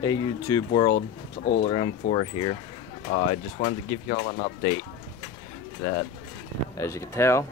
Hey YouTube world, it's Ohler M4 here. Uh, I just wanted to give y'all an update that, as you can tell,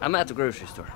I'm at the grocery store.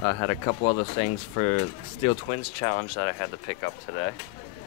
I had a couple other things for Steel Twins Challenge that I had to pick up today.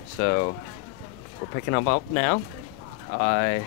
So, we're picking them up now. I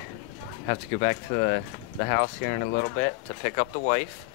have to go back to the, the house here in a little bit to pick up the wife.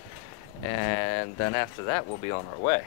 And then after that, we'll be on our way.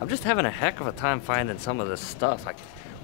I'm just having a heck of a time finding some of this stuff. Like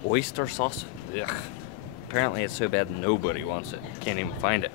oyster sauce. Ugh. Apparently it's so bad nobody wants it. Can't even find it.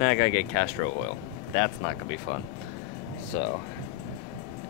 Now I gotta get castor oil. That's not gonna be fun. So,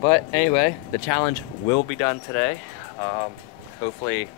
but anyway, the challenge will be done today. Um, hopefully,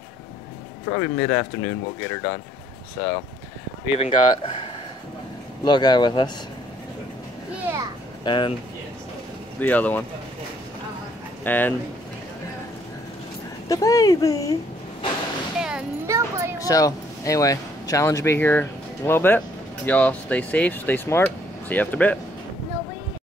probably mid-afternoon we'll get her done. So, we even got little guy with us. Yeah. And the other one. And the baby. And nobody So, anyway, challenge be here a little bit. Y'all stay safe, stay smart. See you after a bit.